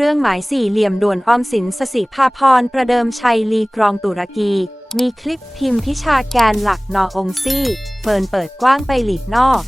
รื่องหมายสี่เหลี่ยมด่วนออมสินสสิภาพรประเดิมชัยลีกรองตุรกี มีคลิปพิมพ์พิชาแกนหลักนอองซี่ เฟิร์นเปิดกว้างไปหลีกนอก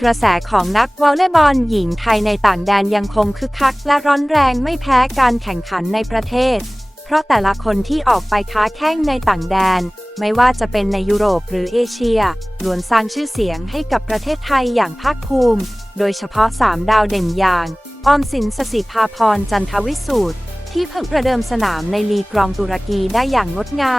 กระแสของนักวอลเลย์บอลหญิงไทยในต่างแดนยังคงคึกคักและร้อนแรงไม่แพ้การแข่งขันในประเทศ เพราะแต่ละคนที่ออกไปค้าแข้งในต่างแดน ไม่ว่าจะเป็นในยุโรปหรือเอเชียล้วนสร้างชื่อเสียงให้กับประเทศไทยอย่างภาคภูมิ โดยเฉพาะ 3 ดาวเด่นอย่าง ออมสินสสิภาพรจันทวิสูตร ที่เพิ่งประเดิมสนามในลีกรองตุรกีได้อย่างงดงา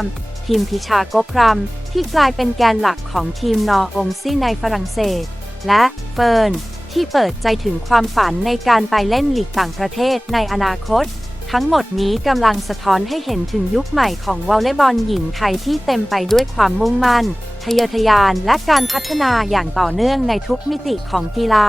ม ทีมพิชาโกพรัม ที่กลายเป็นแกนหลักของทีมนอองซี่ในฝรั่งเศส และเฟิร์น ที่เปิดใจถึงความฝันในการไปเล่นลีกต่างประเทศในอนาคต ทั้งหมดนี้กำลังสะท้อนให้เห็นถึงยุคใหม่ของวอลเลย์บอลหญิงไทยที่เต็มไปด้วยความมุ่งมั่น ทะเยอทะยานและการพัฒนาอย่างต่อเนื่องในทุกมิติของกีฬา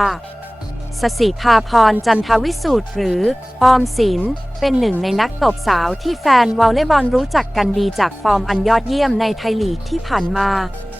สสิภาพรจันทวิสูตรหรือ ออมสิน เป็นหนึ่งในนักตบสาวที่แฟนวอลเลย์บอลรู้จักกันดีจากฟอร์มอันยอดเยี่ยมในไทยลีกที่ผ่านมา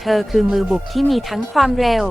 เธอคือมือบุกที่มีทั้งความเร็ว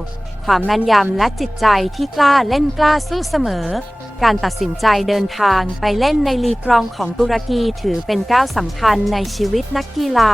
ความแม่นยำและจิตใจที่กล้าเล่นกล้าสู้เสมอ การตัดสินใจเดินทางไปเล่นในลีกรองของตุรกีถือเป็นก้าวสำคัญในชีวิตนักกีฬา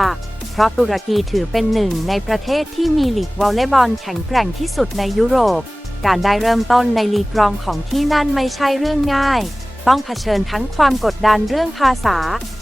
เพราะตุรกีถือเป็นหนึ่งในประเทศที่มีลีกวอลเลย์บอลแข็งแกร่งที่สุดในยุโรป การได้เริ่มต้นในลีกรองของที่นั่นไม่ใช่เรื่องง่าย ต้องเผชิญทั้งความกดดันเรื่องภาษา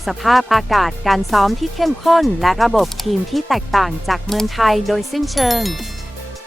สภาพอากาศการซ้อมที่เข้มข้น และระบบทีมที่แตกต่างจากเมืองไทยโดยสิ้นเชิง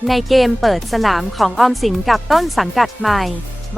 ในเกมเปิดสนามของออมสินกับต้นสังกัดใหม่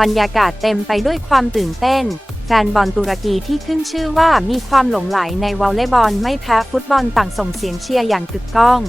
บรรยากาศเต็มไปด้วยความตื่นเต้นแฟนบอลตุรกีที่ขึ้นชื่อว่ามีความหลงไหลในวอลเลย์บอลไม่แพ้ฟุตบอลต่างส่งเสียงเชียร์อย่างกึกก้อง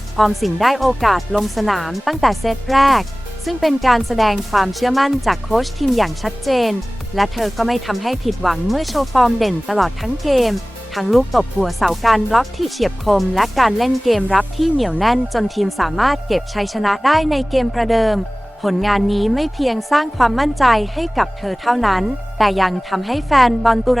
ออมสินได้โอกาสลงสนามตั้งแต่เซตแรก ซึ่งเป็นการแสดงความเชื่อมั่นจากโค้ชทีมอย่างชัดเจน และเธอก็ไม่ทำให้ผิดหวังเมื่อโชว์ฟอร์มเด่นตลอดทั้งเกม ทั้งลูกตบหัวเสาการบล็อกที่เฉียบคม และการเล่นเกมรับที่เหนียวแน่นจนทีมสามารถเก็บชัยชนะได้ในเกมประเดิม ผลงานนี้ไม่เพียงสร้างความมั่นใจให้กับเธอเท่านั้น แต่ยังทำให้แฟนบอลตุร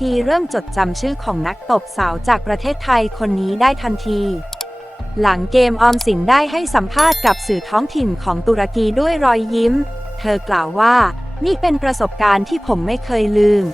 กีเริ่มจดจำชื่อของนักตบสาวจากประเทศไทยคนนี้ได้ทันที หลังเกมออมสินได้ให้สัมภาษณ์กับสื่อท้องถิ่นของตุรกีด้วยรอยยิ้ม เธอกล่าวว่า นี่เป็นประสบการณ์ที่ผมไม่เคยลืม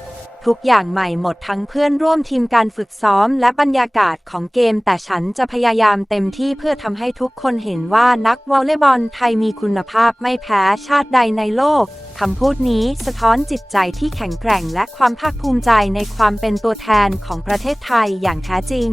ทุกอย่างใหม่หมดทั้งเพื่อนร่วมทีมการฝึกซ้อมและบรรยากาศของเกม แต่ฉันจะพยายามเต็มที่เพื่อทำให้ทุกคนเห็นว่านักวอลเลย์บอลไทยมีคุณภาพไม่แพ้ชาติใดในโลกคำพูดนี้สะท้อนจิตใจที่แข็งแกร่งและความภาคภูมิใจในความเป็นตัวแทนของประเทศไทยอย่างแท้จริง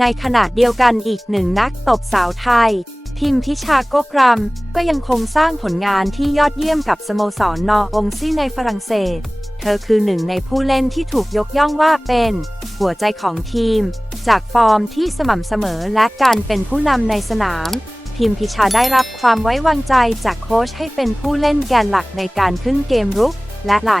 ในขณะเดียวกันอีกหนึ่งนักตบสาวไทยพิมพิชาโกกรัม ก็ยังคงสร้างผลงานที่ยอดเยี่ยมกับสโมสรนอองซี่ในฝรั่งเศส เธอคือหนึ่งในผู้เล่นที่ถูกยกย่องว่าเป็น หัวใจของทีม จากฟอร์มที่สม่ำเสมอและการเป็นผู้นำในสนามพิมพิชาได้รับความไว้วางใจจากโค้ชให้เป็นผู้เล่นแกนหลักในการขึ้นเกมรุกและหลา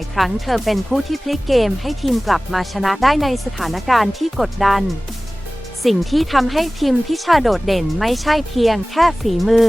ยครั้งเธอเป็นผู้ที่พลิกเกมให้ทีมกลับมาชนะได้ในสถานการณ์ที่กดดัน สิ่งที่ทำให้พิมพิชาโดดเด่นไม่ใช่เพียงแค่ฝีมือ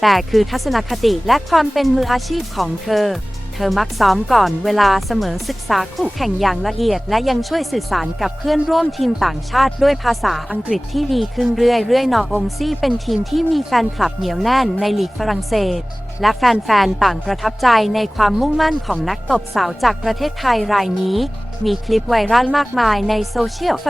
แต่คือทัศนคติและความเป็นมืออาชีพของเธอ เธอมักซ้อมก่อนเวลาเสมอศึกษาคู่แข่งอย่างละเอียด และยังช่วยสื่อสารกับเพื่อนร่วมทีมต่างชาติด้วยภาษาอังกฤษที่ดีขึ้นเรื่อยๆนอองซี่เป็นทีมที่มีแฟนคลับเหนียวแน่นในลีกฝรั่งเศส และแฟนๆ ต่างประทับใจในความมุ่งมั่นของนักตบสาวจากประเทศไทยรายนี้ มีคลิปไวรัลมากมายในโซเชียลฝ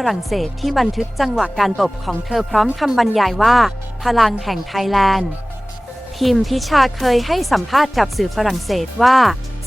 รั่งเศสที่บันทึกจังหวะการตบของเธอพร้อมคำบรรยายว่า พลังแห่งไทยแลนด์ทีมพิชาเคยให้สัมภาษณ์กับสื่อฝรั่งเศสว่า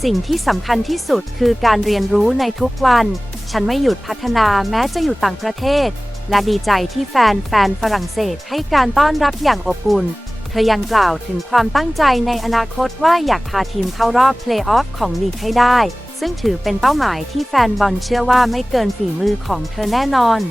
สิ่งที่สำคัญที่สุดคือการเรียนรู้ในทุกวัน ฉันไม่หยุดพัฒนาแม้จะอยู่ต่างประเทศ และดีใจที่แฟนแฟนฝรั่งเศสให้การต้อนรับอย่างอบอุ่น เธอยังกล่าวถึงความตั้งใจในอนาคตว่าอยากพาทีมเข้ารอบเพลย์ออฟของลีกให้ได้ ซึ่งถือเป็นเป้าหมายที่แฟนบอลเชื่อว่าไม่เกินฝีมือของเธอแน่นอน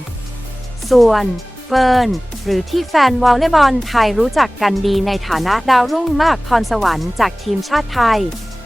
ส่วนเฟิร์นหรือที่แฟนวอลเลย์บอลไทยรู้จักกันดีในฐานะดาวรุ่งมากพรสวรรค์จากทีมชาติไทย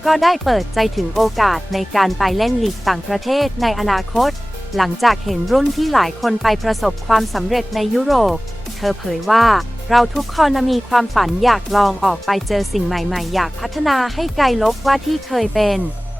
ก็ได้เปิดใจถึงโอกาสในการไปเล่นลีกต่างประเทศในอนาคต หลังจากเห็นรุ่นที่หลายคนไปประสบความสำเร็จในยุโรป เธอเผยว่า เราทุกคนมีความฝันอยากลองออกไปเจอสิ่งใหม่ๆ อยากพัฒนาให้ไกลลบว่าที่เคยเป็น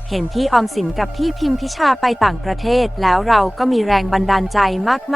เห็นที่ออมสินกับที่พิมพิชาไปต่างประเทศ แล้วเราก็มีแรงบันดาลใจ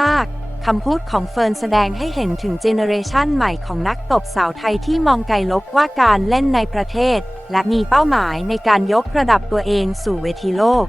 มากๆ คำพูดของเฟิร์นแสดงให้เห็นถึงเจเนอเรชันใหม่ของนักตบสาวไทยที่มองไกลลบว่าการเล่นในประเทศ และมีเป้าหมายในการยกระดับตัวเองสู่เวทีโลก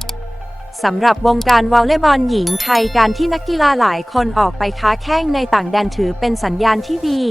สำหรับวงการวอลเลย์บอลหญิงไทยการที่นักกีฬาหลายคนออกไปค้าแข้งในต่างแดนถือเป็นสัญญาณที่ดี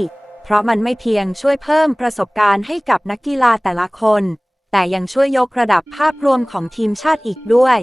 เพราะมันไม่เพียงช่วยเพิ่มประสบการณ์ให้กับนักกีฬาแต่ละคน แต่ยังช่วยยกระดับภาพรวมของทีมชาติอีกด้วย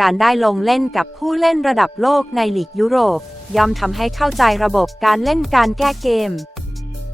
การได้ลงเล่นกับผู้เล่นระดับโลกในลีกยุโรป ย่อมทำให้เข้าใจระบบการเล่นการแก้เกม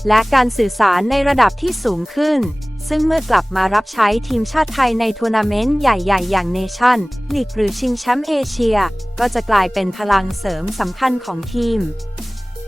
และการสื่อสารในระดับที่สูงขึ้น ซึ่งเมื่อกลับมารับใช้ทีมชาติไทยในทัวร์นาเมนต์ใหญ่ ๆ อย่างเนชั่นลีกหรือชิงแชมป์เอเชีย ก็จะกลายเป็นพลังเสริมสำคัญของทีม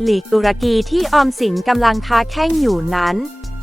ลีกตุรกีที่ออมสินกำลังค้าแข้งอยู่นั้น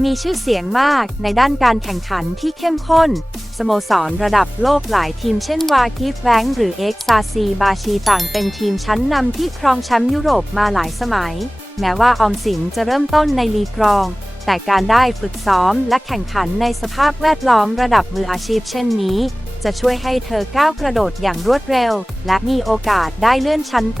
มีชื่อเสียงมากในด้านการแข่งขันที่เข้มข้น สโมสรระดับโลกหลายทีมเช่นวากิฟแวงหรือเอ็กซาซีบาชีต่างเป็นทีมชั้นนำที่ครองแชมป์ยุโรปมาหลายสมัย แม้ว่าออมสินจะเริ่มต้นในลีกรอง แต่การได้ฝึกซ้อมและแข่งขันในสภาพแวดล้อมระดับมืออาชีพเช่นนี้จะช่วยให้เธอก้าวกระโดดอย่างรวดเร็ว และมีโอกาสได้เลื่อนชั้นไป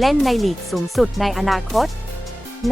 เล่นในลีกสูงสุดในอนาคต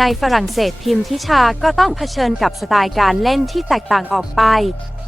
ในฝรั่งเศสพิมพิชาก็ต้องเผชิญกับสไตล์การเล่นที่แตกต่างออกไป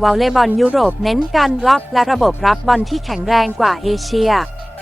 วอลเลย์บอลยุโรปเน้นการล็อกและระบบรับบอลที่แข็งแรงกว่าเอเชีย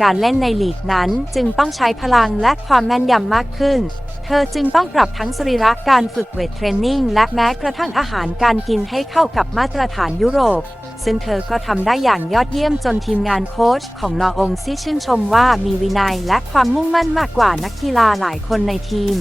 การเล่นในลีกนั้นจึงต้องใช้พลังและความแม่นยำมากขึ้น เธอจึงต้องปรับทั้งสรีระการฝึกเวทเทรนนิ่งและแม้กระทั่งอาหารการกินให้เข้ากับมาตรฐานยุโรป ซึ่งเธอก็ทำได้อย่างยอดเยี่ยมจนทีมงานโค้ชของนอองซี่ชื่นชมว่ามีวินัยและความมุ่งมั่นมากกว่านักกีฬาหลายคนในทีม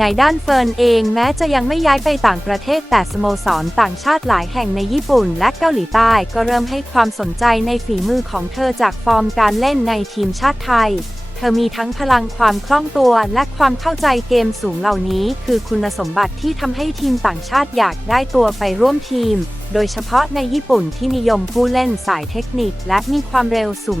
ในด้านเฟิร์นเองแม้จะยังไม่ย้ายไปต่างประเทศแต่สโมสรต่างชาติหลายแห่งในญี่ปุ่นและเกาหลีใต้ ก็เริ่มให้ความสนใจในฝีมือของเธอจากฟอร์มการเล่นในทีมชาติไทย เธอมีทั้งพลังความคล่องตัวและความเข้าใจเกมสูงเหล่านี้ คือคุณสมบัติที่ทำให้ทีมต่างชาติอยากได้ตัวไปร่วมทีม โดยเฉพาะในญี่ปุ่นที่นิยมผู้เล่นสายเทคนิคและมีความเร็วสูง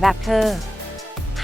แบบเธอ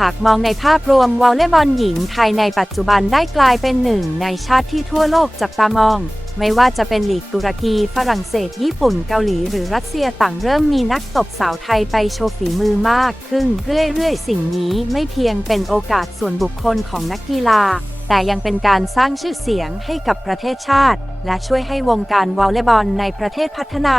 หากมองในภาพรวมวอลเลย์บอลหญิงไทยในปัจจุบันได้กลายเป็นหนึ่งในชาติที่ทั่วโลกจับตามอง ไม่ว่าจะเป็นลีกตุรกี ฝรั่งเศส ญี่ปุ่นเกาหลี หรือรัสเซียต่างเริ่มมีนักตบสาวไทยไปโชว์ฝีมือมากขึ้นเรื่อยๆ สิ่งนี้ไม่เพียงเป็นโอกาสส่วนบุคคลของนักกีฬา แต่ยังเป็นการสร้างชื่อเสียงให้กับประเทศชาติ และช่วยให้วงการวอลเลย์บอลในประเทศพัฒนา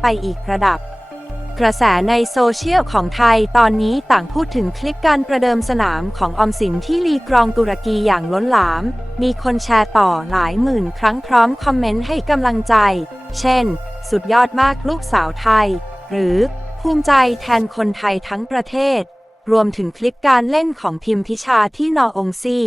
ไปอีกระดับ กระแสในโซเชียลของไทยตอนนี้ต่างพูดถึงคลิปการประเดิมสนามของออมสินที่ลีกรองตุรกีอย่างล้นหลาม มีคนแชร์ต่อหลายหมื่นครั้งพร้อมคอมเมนต์ให้กำลังใจ เช่น สุดยอดมากลูกสาวไทย หรือภูมิใจแทนคนไทยทั้งประเทศ รวมถึงคลิปการเล่นของพิมพิชาที่นอองซี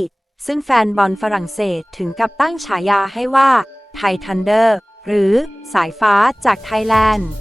ซึ่งแฟนบอลฝรั่งเศสถึงกับตั้งฉายาให้ว่าไททันเดอร์หรือสายฟ้าจากไทยแลนด์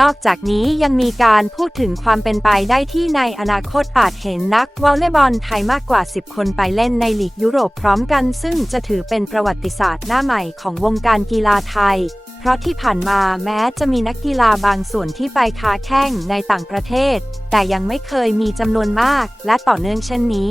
นอกจากนี้ยังมีการพูดถึงความเป็นไปได้ที่ในอนาคตอาจเห็นนักวอลเลย์บอลไทยมากกว่า 10 คนไปเล่นในลีกยุโรปพร้อมกัน ซึ่งจะถือเป็นประวัติศาสตร์หน้าใหม่ของวงการกีฬาไทย เพราะที่ผ่านมาแม้จะมีนักกีฬาบางส่วนที่ไปค้าแข้งในต่างประเทศ แต่ยังไม่เคยมีจำนวนมากและต่อเนื่องเช่นนี้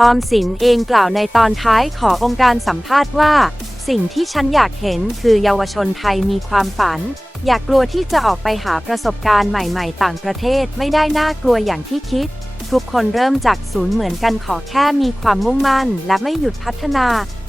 ออมสินเองกล่าวในตอนท้ายขององค์การสัมภาษณ์ว่า สิ่งที่ฉันอยากเห็นคือเยาวชนไทยมีความฝัน อยากกลัวที่จะออกไปหาประสบการณ์ใหม่ ๆ ต่างประเทศไม่ได้น่ากลัวอย่างที่คิด ทุกคนเริ่มจากศูนย์เหมือนกันขอแค่มีความมุ่งมั่น และไม่หยุดพัฒนา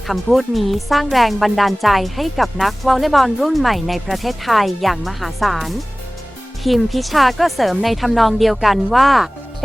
คำพูดนี้สร้างแรงบันดาลใจให้กับนักวอลเลย์บอลรุ่นใหม่ในประเทศไทยอย่างมหาศาลทีมพิชาก็เสริมในทำนองเดียวกันว่า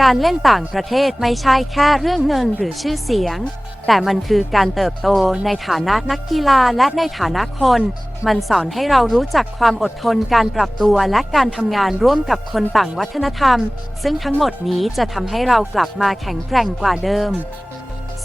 การเล่นต่างประเทศไม่ใช่แค่เรื่องเงินหรือชื่อเสียง แต่มันคือการเติบโตในฐานะนักกีฬาและในฐานะคน มันสอนให้เรารู้จักความอดทนการปรับตัวและการทำงานร่วมกับคนต่างวัฒนธรรม ซึ่งทั้งหมดนี้จะทำให้เรากลับมาแข็งแกร่งกว่าเดิม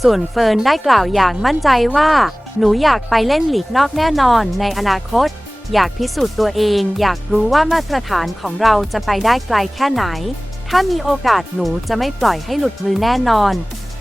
ส่วนเฟิร์นได้กล่าวอย่างมั่นใจว่า หนูอยากไปเล่นหลีกนอกแน่นอนในอนาคต อยากพิสูจน์ตัวเอง อยากรู้ว่ามาตรฐานของเราจะไปได้ไกลแค่ไหน ถ้ามีโอกาสหนูจะไม่ปล่อยให้หลุดมือแน่นอน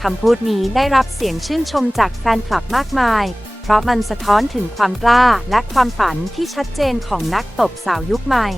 คำพูดนี้ได้รับเสียงชื่นชมจากแฟนคลับมากมาย เพราะมันสะท้อนถึงความกล้าและความฝันที่ชัดเจนของนักตบสาวยุคใหม่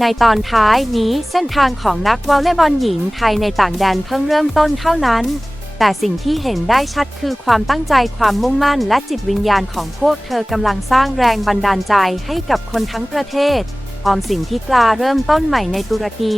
ในตอนท้ายนี้เส้นทางของนักวอลเลย์บอลหญิงไทยในต่างแดนเพิ่งเริ่มต้นเท่านั้น แต่สิ่งที่เห็นได้ชัดคือความตั้งใจความมุ่งมั่นและจิตวิญญาณของพวกเธอกำลังสร้างแรงบันดาลใจให้กับคนทั้งประเทศ ออมสินที่กลาเริ่มต้นใหม่ในตุรกี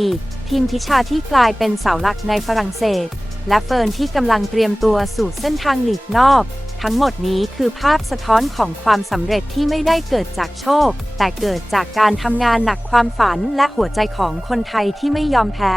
ทีมพิชาที่กลายเป็นเสาหลักในฝรั่งเศส และเฟิร์นที่กำลังเตรียมตัวสู่เส้นทางหลีกนอก ทั้งหมดนี้คือภาพสะท้อนของความสำเร็จที่ไม่ได้เกิดจากโชค แต่เกิดจากการทำงานหนักความฝันและหัวใจของคนไทยที่ไม่ยอมแพ้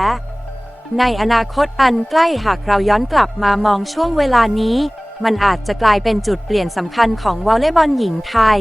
ในอนาคตอันใกล้หากเราย้อนกลับมามองช่วงเวลานี้ มันอาจจะกลายเป็นจุดเปลี่ยนสำคัญของวอลเลย์บอลหญิงไทย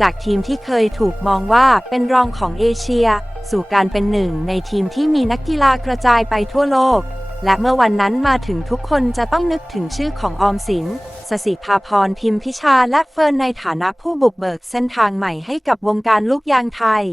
จากทีมที่เคยถูกมองว่าเป็นรองของเอเชีย สู่การเป็นหนึ่งในทีมที่มีนักกีฬากระจายไปทั่วโลก และเมื่อวันนั้นมาถึงทุกคนจะต้องนึกถึงชื่อของออมสิน สสิภาพรพิมพิชาและเฟิร์นในฐานะผู้บุกเบิกเส้นทางใหม่ให้กับวงการลูกยางไทย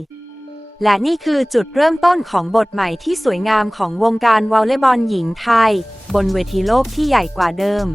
และนี่คือจุดเริ่มต้นของบทใหม่ที่สวยงามของวงการวอลเลย์บอลหญิงไทย บนเวทีโลกที่ใหญ่กว่าเดิม